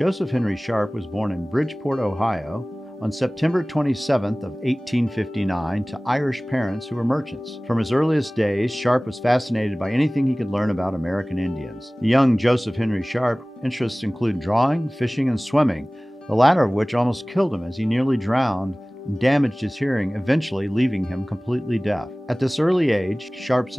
Joseph Henry Sharp was born in Bridgeport, Ohio, on September 27th of 1859 to Irish parents who were merchants. From his earliest days, Sharp was fascinated by anything he could learn about American Indians. The young Joseph Henry Sharp interests include drawing, fishing, and swimming, the latter of which almost killed him as he nearly drowned and damaged his hearing, eventually leaving him completely deaf. At this early age, Sharp's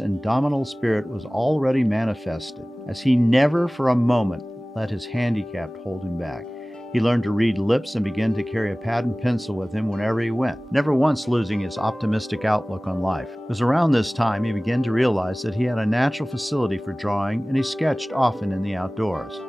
indomitable spirit was already manifested, as he never for a moment let his handicap hold him back. He learned to read lips and began to carry a pad and pencil with him wherever he went, never once losing his optimistic outlook on life. It was around this time he began to realize that he had a natural facility for drawing and he sketched often in the outdoors.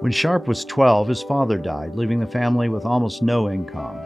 When Sharp was 12, his father died, leaving the family with almost no income.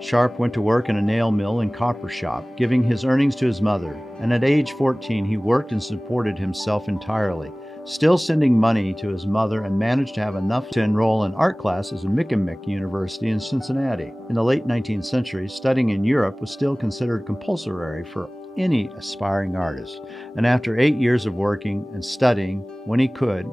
Sharp went to work in a nail mill and copper shop, giving his earnings to his mother, and at age 14 he worked and supported himself entirely, still sending money to his mother and managed to have enough to enroll in art classes at McMicken University in Cincinnati. In the late 19th century, studying in Europe was still considered compulsory for any aspiring artist, and after eight years of working and studying when he could,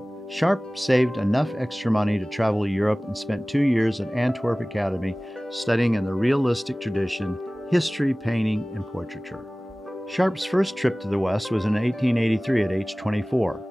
Sharp saved enough extra money to travel to Europe and spent two years at Antwerp Academy studying in the realistic tradition, history, painting, and portraiture. Sharp's first trip to the West was in 1883 at age 24.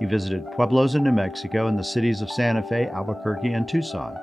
He visited pueblos in New Mexico and the cities of Santa Fe, Albuquerque, and Tucson.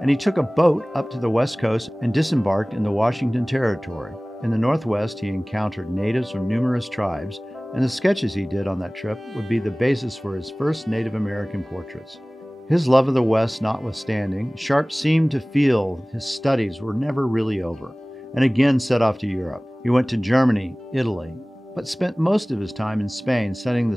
And he took a boat up to the West Coast and disembarked in the Washington Territory. In the Northwest, he encountered natives from numerous tribes and the sketches he did on that trip would be the basis for his first Native American portraits. His love of the West notwithstanding, Sharp seemed to feel his studies were never really over, and again set off to Europe. He went to Germany, Italy, but spent most of his time in Spain studying the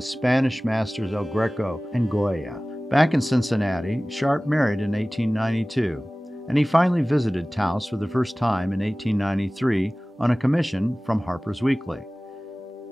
Spanish masters El Greco and Goya. Back in Cincinnati, Sharp married in 1892, and he finally visited Taos for the first time in 1893 on a commission from Harper's Weekly.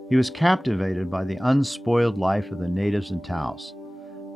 He was captivated by the unspoiled life of the natives in Taos.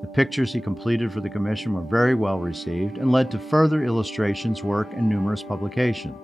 The pictures he completed for the commission were very well received and led to further illustrations, work, and numerous publications.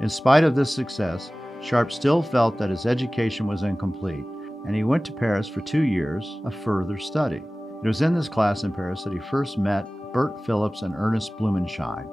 In spite of this success, Sharp still felt that his education was incomplete, and he went to Paris for two years of further study. It was in this class in Paris that he first met Bert Phillips and Ernest Blumenschein.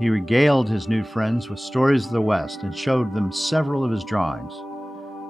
He regaled his new friends with stories of the West and showed them several of his drawings.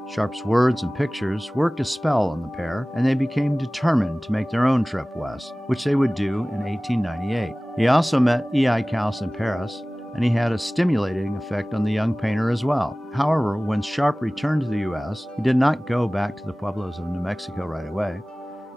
Sharp's words and pictures worked a spell on the pair, and they became determined to make their own trip west, which they would do in 1898. He also met E.I. Couse in Paris, and he had a stimulating effect on the young painter as well. However, when Sharp returned to the U.S., he did not go back to the pueblos of New Mexico right away.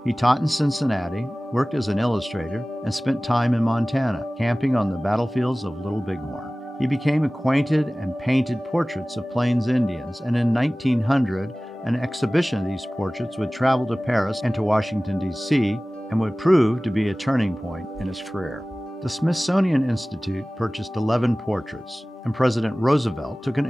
He taught in Cincinnati, worked as an illustrator, and spent time in Montana, camping on the battlefields of Little Bighorn. He became acquainted and painted portraits of Plains Indians, and in 1900, an exhibition of these portraits would travel to Paris and to Washington, D.C., and would prove to be a turning point in his career. The Smithsonian Institute purchased 11 portraits, and President Roosevelt took an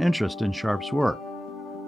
interest in Sharp's work.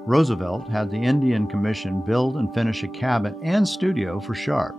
Roosevelt had the Indian Commission build and finish a cabin and studio for Sharp.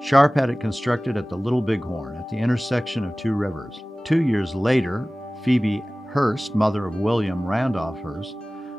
Sharp had it constructed at the Little Bighorn at the intersection of two rivers. Two years later, Phoebe Hearst, mother of William Randolph Hearst,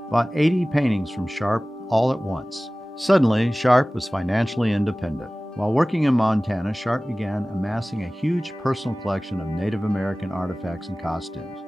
bought 80 paintings from Sharp all at once. Suddenly, Sharp was financially independent. While working in Montana, Sharp began amassing a huge personal collection of Native American artifacts and costumes.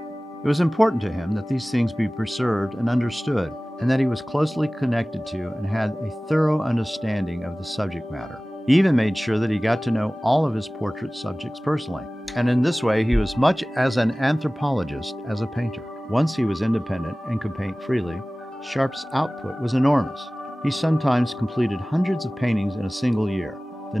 It was important to him that these things be preserved and understood, and that he was closely connected to and had a thorough understanding of the subject matter. He even made sure that he got to know all of his portrait subjects personally and in this way he was much as an anthropologist as a painter. Once he was independent and could paint freely, Sharp's output was enormous. He sometimes completed hundreds of paintings in a single year. The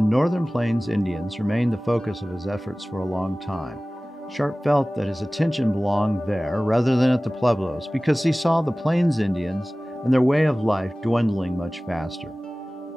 Northern Plains Indians remained the focus of his efforts for a long time. Sharp felt that his attention belonged there rather than at the Pueblos because he saw the Plains Indians and their way of life dwindling much faster.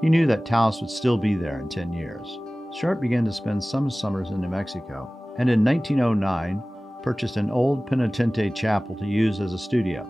He knew that Taos would still be there in 10 years. Sharp began to spend some summers in New Mexico, and in 1909 purchased an old penitente chapel to use as a studio.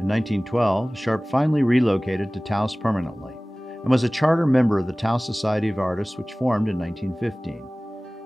In 1912, Sharp finally relocated to Taos permanently and was a charter member of the Taos Society of Artists, which formed in 1915.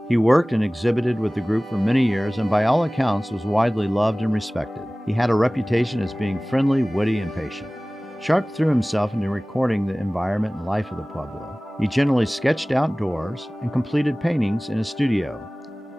He worked and exhibited with the group for many years and, by all accounts, was widely loved and respected. He had a reputation as being friendly, witty, and patient. Sharp threw himself into recording the environment and life of the Pueblo. He generally sketched outdoors and completed paintings in his studio,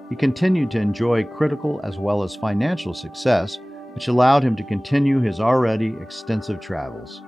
He continued to enjoy critical as well as financial success, which allowed him to continue his already extensive travels.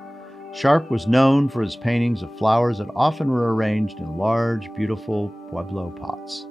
Sharp was known for his paintings of flowers that often were arranged in large, beautiful Pueblo pots.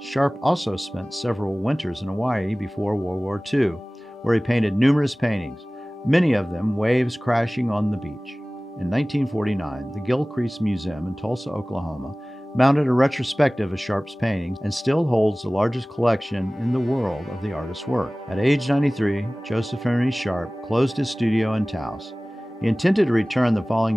Sharp also spent several winters in Hawaii before World War II, where he painted numerous paintings, many of them waves crashing on the beach. In 1949, the Gilcrease Museum in Tulsa, Oklahoma, mounted a retrospective of Sharp's paintings and still holds the largest collection in the world of the artist's work. At age 93, Joseph Henry Sharp closed his studio in Taos. He intended to return the following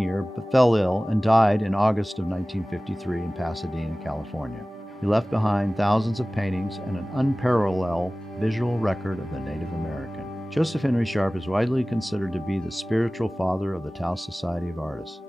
year, but fell ill and died in August of 1953 in Pasadena, California. He left behind thousands of paintings and an unparalleled visual record of the Native American. Joseph Henry Sharp is widely considered to be the spiritual father of the Taos Society of Artists.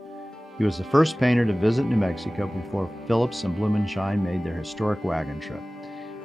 He was the first painter to visit New Mexico before Phillips and Blumenschein made their historic wagon trip.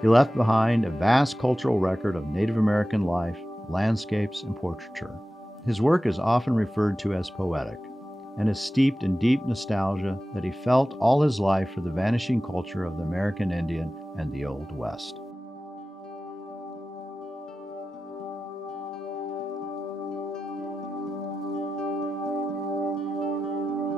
He left behind a vast cultural record of Native American life, landscapes, and portraiture. His work is often referred to as poetic and is steeped in deep nostalgia that he felt all his life for the vanishing culture of the American Indian and the Old West.